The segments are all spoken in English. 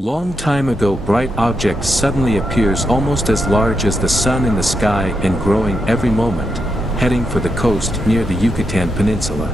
Long time ago bright object suddenly appears almost as large as the sun in the sky and growing every moment, heading for the coast near the Yucatan Peninsula.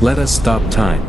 Let us stop time.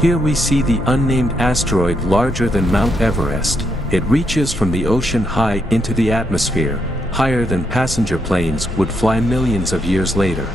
Here we see the unnamed asteroid larger than Mount Everest, it reaches from the ocean high into the atmosphere, higher than passenger planes would fly millions of years later.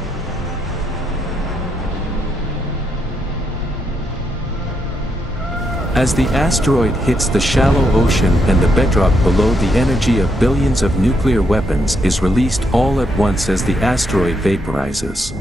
As the asteroid hits the shallow ocean and the bedrock below the energy of billions of nuclear weapons is released all at once as the asteroid vaporizes.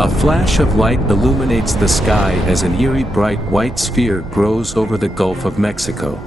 A flash of light illuminates the sky as an eerie bright white sphere grows over the Gulf of Mexico.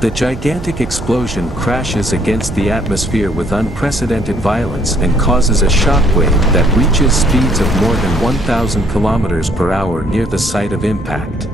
The gigantic explosion crashes against the atmosphere with unprecedented violence and causes a shockwave that reaches speeds of more than 1,000 kilometers per hour near the site of impact.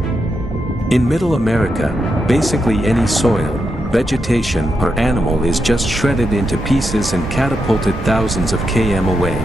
In Middle America, basically any soil, vegetation or animal is just shredded into pieces and catapulted thousands of km away.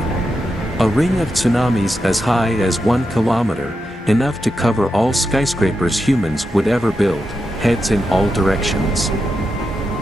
A ring of tsunamis as high as one kilometer, enough to cover all skyscrapers humans would ever build, heads in all directions.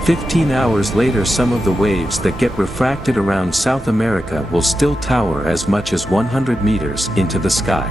Fifteen hours later some of the waves that get refracted around South America will still tower as much as 100 meters into the sky.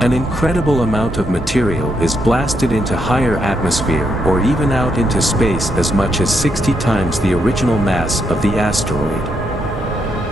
An incredible amount of material is blasted into higher atmosphere or even out into space as much as 60 times the original mass of the asteroid.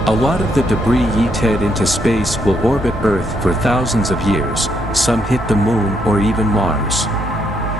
A lot of the debris yeeted into space will orbit Earth for thousands of years, some hit the Moon or even Mars.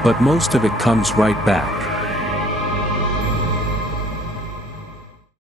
But most of it comes right back.